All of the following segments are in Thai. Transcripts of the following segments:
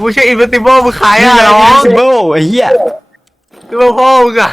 มึงใช่อินเวสติเบิลมึงขายนี่อะไงน้องซิเบิลไอ้เหี้ยคือมาพ่อมึงอะ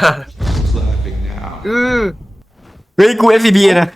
laughing now. เออเฮ้ยกู SCP นะ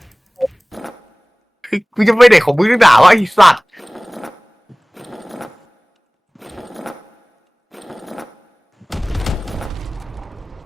คือกูจะไม่เด็กของมึงตั้งด่าวะไอสัตว์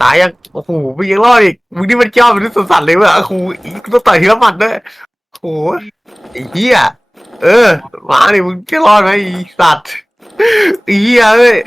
ตายยังโอ้โหมึงยังรอดอีกมึงนี่มันเจ้าเป็นที่สุดสัตว์เลยเว้ยโอ้โหอีกกูต้องต่อยทีละหมัดด้วยโอ้โหไอ้เหี้ยเออมาดิมึงจะรอดไหมไอ้สัตว์ไอ้ เหี้ยเอ้ย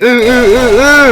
เออเออเออเออ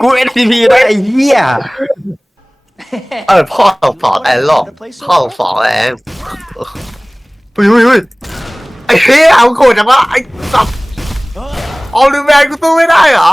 กู SCP นะไอ้เหี้ยเออพ่อสองสอนแอนหรอกพ่อสองสอนแอนเฮ้ยเฮ้ยเฮ้ยไอ้เหี้ยเอาโกรธจังวะไอ้สัตว์ออลดูแมนกูสู้ไม่ได้เหรอ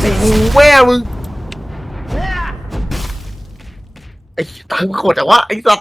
ไอ้หูแม่มึงไอ้ตังโกรธจังวะไอ้สัต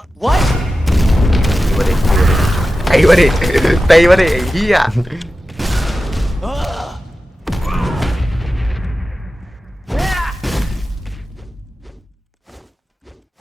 ว์ What? ไอ้มาดิไอ้มาดิไอ้เหี้ย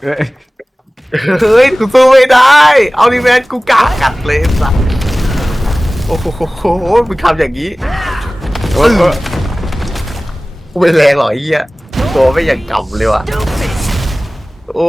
เอ้ยเฮ้ยกูสู้ไม่ได้ เอาดิแมนกูกล้ากัดเลยไอ้สัตว์โอ้โหมึงทำอย่างนี้โอ้ยโอ้ยกูเป็นแรงเหรอไอ้เหี้ยตัวไม่อย่างกำเลยว่ะโอ้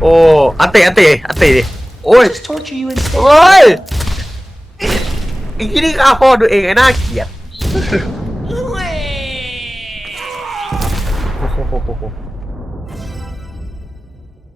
โอ้อันเตะอันเตะอันเตะดิ โอ้ย Just torture you instead. โอ้ยไอ้ที่นี่ฆ่าพ่อตัวเองไอ้น่าเกลียดโอ้โห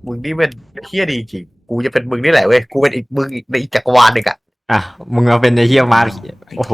มึงนี่เป็นเฮี้ยดีจริง กูจะเป็นมึงนี่แหละเว้ย กูเป็นอีกมึงอีกในอีกจักรวาลหนึ่งอะอะ มึงมาเป็นไอ้เหี้ยมาร์คโอ้โห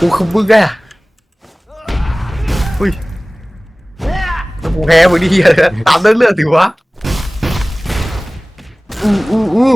กูคือมึงไงอะอุ้ยแล้วกูแพ้มึงนี่เฮียเลยนะตามเรื่องเรื่องถือวะ อู้อู้อู้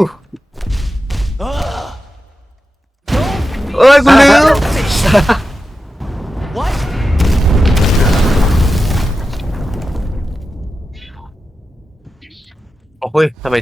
เอ้ยกูลืม What? โอ้ยทำไม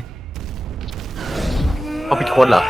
เอาผิดคนเหรอ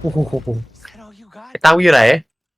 โอ้โห Is that all you got? ไอ้ตั้งกูอยู่ไหน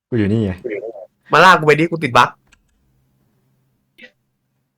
กูอยู่นี่ไงมาลากกูไปดิกูติดบั๊ก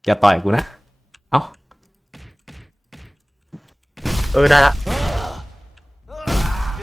อย่าต่อยกูนะ เอ้า เออได้ละ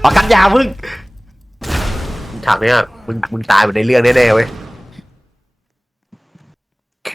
ปากกัดยามึงฉากเนี้ยมึงมึงตายเหมือนในเรื่องแน่ๆเว้ย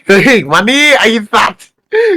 เฮ้ยมานี่ไอ้สัตว์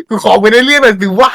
กูขอไปในเรื่องหน่อยสิวะ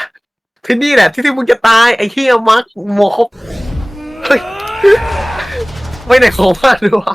ที่นี่แหละ ที่ที่มึงจะตายไอ้เฮียมาร์คโมคบเฮ้ยไม่ไหนของมันเลยวะ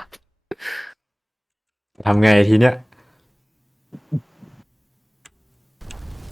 ทำไงทีเนี้ย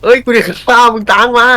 เอ้ยกูเด็กข้ามึงตามมา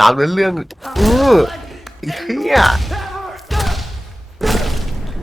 ตามเรื่องอือไอ้เฮีย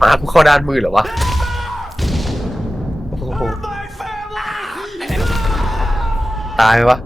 มากูเข้าด้านมือเหรอวะโอ้โหตายไหมวะ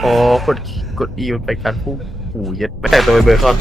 โอ้กดกด E มันไปการพุ่งหูเย็ดไม่แต่ตัวเป็นเบอร์คอน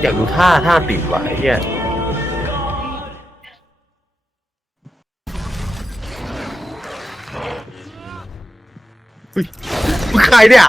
อยากดูท่าท่าติดไอ้เหี้ย มึงใครเนี่ย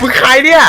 มึงใครเนี่ย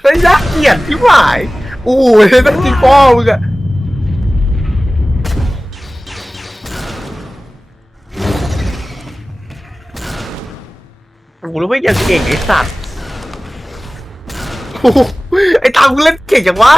เฮ้ยน่าเกลียดที่หมายโอ้ยต้องกินพ่อมึงอะโอ้โหแล้วไม่ยังเก่งไอ้สัตว์โอ้โหไอ้ตามมึงเล่นเก่งจังวะ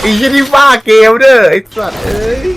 ไอ้ยี่นี่บ้าเกมเด้อไอ้สัตว์เอ้ย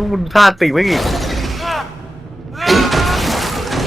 มึงมึงท่าตีไม่อีก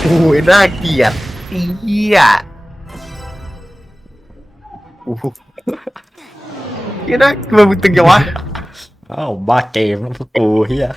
โอ้ยน่าเกลียดไอ้เหี้ยโอ้โหเหี้ยน่ามันมึงตึงจังวะอ้าวบ้าเกมแล้วพวกกูเฮีย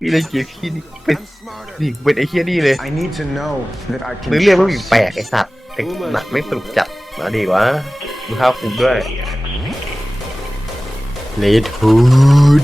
นี่เลยเกลียดที่นี่เป็นนี่เป็นไอ้เหี้ยนี่เลย I need to know that I can นึกเรียกว่า trust แปลกไอ้สัตว์แต่หนักไม่สนุกจัดมาดีวะดูข้าวคุมด้วยเลดฮูด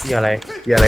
เหี้ยอะไรเหี้ยอะไร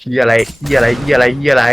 เหี้ยอะไรเหี้ยอะไรเฮียอะไรเหี้ยอะไร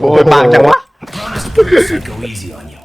โอ้ยปากจังวะ Go easy on you.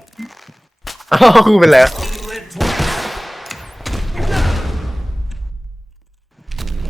อ้าวกูเป็นไรวะ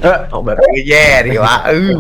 เออเอาแบบแย่ดีวะเออ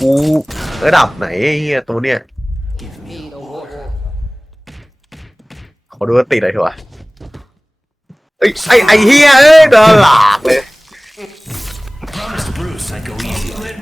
กูระดับไหนไอ้เหี้ยตัวเนี้ย อดูว่าติดอะไรเถอะวะเอ้ยไอ้ไอ้เฮียเอ้ยเดินหลากเลย Promise Bruce I'd go easy on him.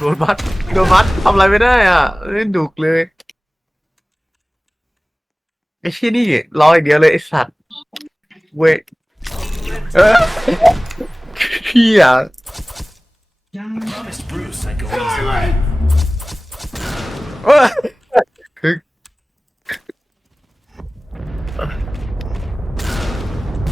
โดนมัดโดนมัดทำอะไรไม่ได้อะเล่นดุกเลยไอ้ชี่นี่รออีกเดียวเลยไอ้สัตว์เว้ยเออเฮีย Promise Bruce I'd go easy on him. เออ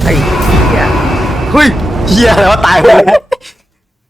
ไอ้เฮียเฮ้ยเฮียแล้วาตายไปแล้ว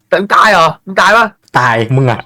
แต่มึงตายเหรอมึงตายปะตายมึงอะ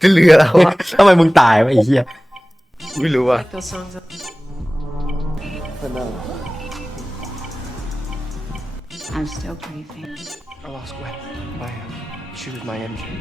จะเหลือแล้ววะทำไมมึงตายวะไอ้เฮียไม่รู้อะ I'm still grieving. I lost Gwen. My, uh, she was my engine.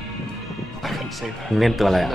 I couldn't save มึ her. งเล่นตัวอะไรอะ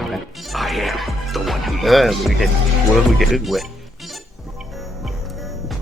I am the one who เออมึงเห็นกูแล้วมึงจะอึ้งเว้ย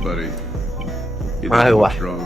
buddy. You Ai know quá. what's wrong.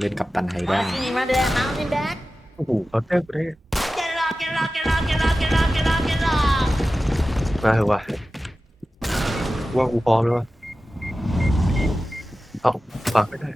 เล่นกับตันไฮได้ Wanna see me run to that mountain and back? โอ้โหเขาเต้นไปได้ Get it off, get it off, get it off, get it off, get it off, get it off, get it off. มาเถอะวะว่ากูพร้อมแล้ววะเอาฟังไม่ได้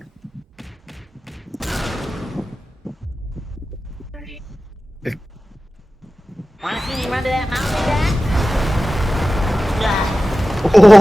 Wanna see me run to that mountain and back? โอ้โห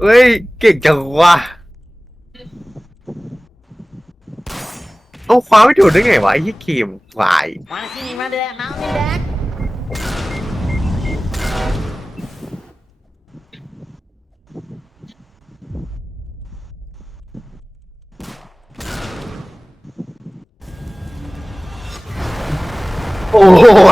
เอ้ย เก่งจังวะเอาคว้าไม่ถูกได้ไงวะไอ้ที่เกมวาย Wanna see me run to that mountain and back? โอ้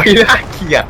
ยน่าเกลียด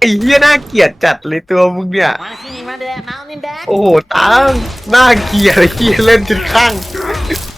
ไอ้เหี้ยน่าเกลียดจัดเลยตัวมึงเนี่ย Wanna see me run to that mountain and back? โอ้โหตังน่าเกลียดไอ้เหี้ยเล่นจนข้าง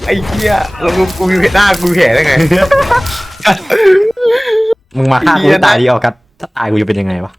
ไอ้เหี้ยแล้วกูกูมีหน้ากูแผลได้ไง มึงมาฆ่ากูเหี้ยให้ตายดีออกกันถ้าตายกูจะเป็นยังไงวะ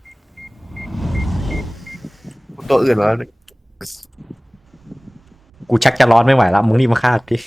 ตัวอื่นมาแล้วเนี่ยกูชักจะร้อนไม่ไหวแล้วมึงรีบมาฆ่าดิ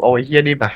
โอ้ยเหี้ยนี่ป่ะ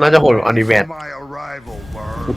น่าจะโหดกว่าอนิเมะ My arrival, Burr.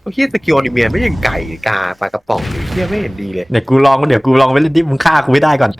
โอ้เหี้ยสกิลอนิเมะไม่ยังไก่กาปลากระป๋องเลยเหี้ยไม่เห็นดีเลย เดี๋ยวกูลองเดี๋ยวกูลองไปเล่นดิมึงฆ่ากูไม่ได้ก่อน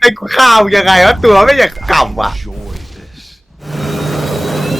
ไอ้กูข้าวยังไงวะตัวไม่อยากกลับว่ะ Enjoy this.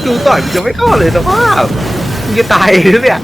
ดูต่อยมึงจะไม่เข้าเลยสภาพมึงจะตายเองนะเนี่ย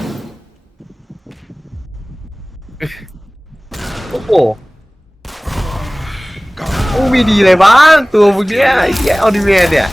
โอ้โหโอ้มีดีเลยบ้างตัวมึงเนี่ยไอ้เหี้ยอนิเมะเนี่ย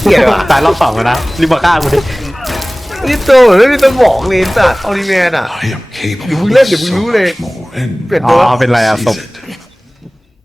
เกลียดว่ะตายรอบสองแล้วนะรีบมาฆ่ากูดินี่ตัวเหมือนไม่มีสมองเลยสัตว์อนิเมะอะ I am capable Đừng of lên, đừng so much lên. more and เปลี่ยนอ๋ตัวอเป็นไรอะศพ Seize it.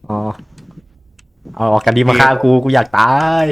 อ๋อเอาออกกันดีมาฆ่ากูกูอยากตาย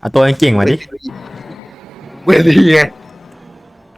เอาตัวเก่งๆมาดิเวทีไง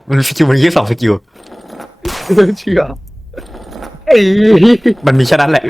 มันสกิลมันแค่สองสกิล เชื่อ ไอ้มันมีแค่นั้นแหละ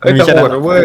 ไอ้ยมีตำแค่รนั้วจนนะเว้ย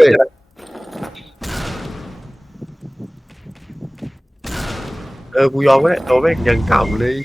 เออกูยอมก็ได้ตัวแม่งยังเก่าเลย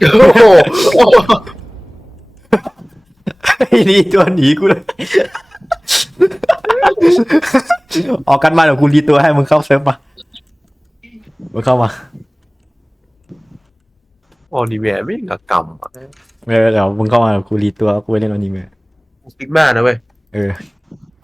โอ้โหโอ้โหไอ้นี่ตัวหนีกูเลย ออกกันมาเดี๋ยวกูรีตัวให้มึงเข้าเซิร์ฟมา มึงเข้ามา ออนิเมะไม่งกับกำอะเดี๋ยวเดี๋ยวมึงเข้ามาเดี๋ยวกูรีตัวกูไปเล่นอนิเมะซิกมานะเว้ยเออ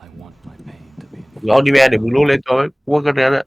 I want my pain to be เดี๋ยวออนิเมะเดี๋ยวมึงรู้เลยตัวกูว่ากันนั้นแหละ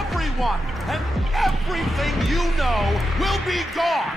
Everyone and everything you know will be gone.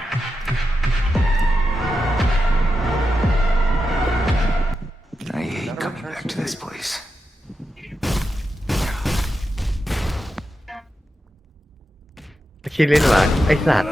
คิดเล่นหวานไอ้สัตว์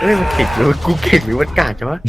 เอ้ยมันเก่งหรือกูเก่งหรือมันกาดจังวะ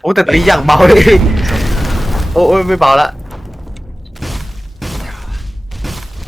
โอ้แต่ตีอย่างเบาเลยโอ้ยไม่เบาละ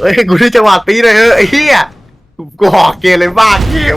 เอ้ยกูได้จังหวะตีเลยเออไอ้เหี้ยกูออกเกมเลยบ้าเกม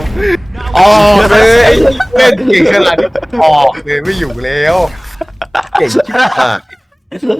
ออกเลยไอ้เล่นเก่งขนาดนี้ออกเลยไม่อยู่แล้ว เก่งชิบหาย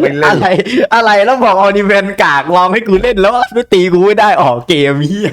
ไม่เล่อะนไร อะไรแล้วบอกออนิเวนกากลองให้กูเล่นแล้วไม่ตีกูไม่ได้ออกเกมเฮีย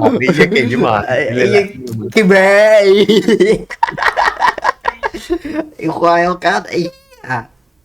ออกนี่เก่งชิบหายไอ้เล่นแล้วที่แม่ไอ้ไอ้ควายเอากัสไอ้อะ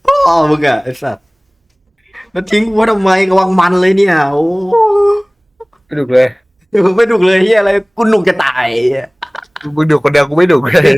พ่อมึงอะไอ้สัตว์แล้วทิ้งกูไว้ทำไมกำลังมันเลยเนี่ยโอ้ไม่ดุเลยไม่ดุกเลยเฮียอะไรกูหนุกจะตาย มึงดุคนเดียวกูไม่ดุเลย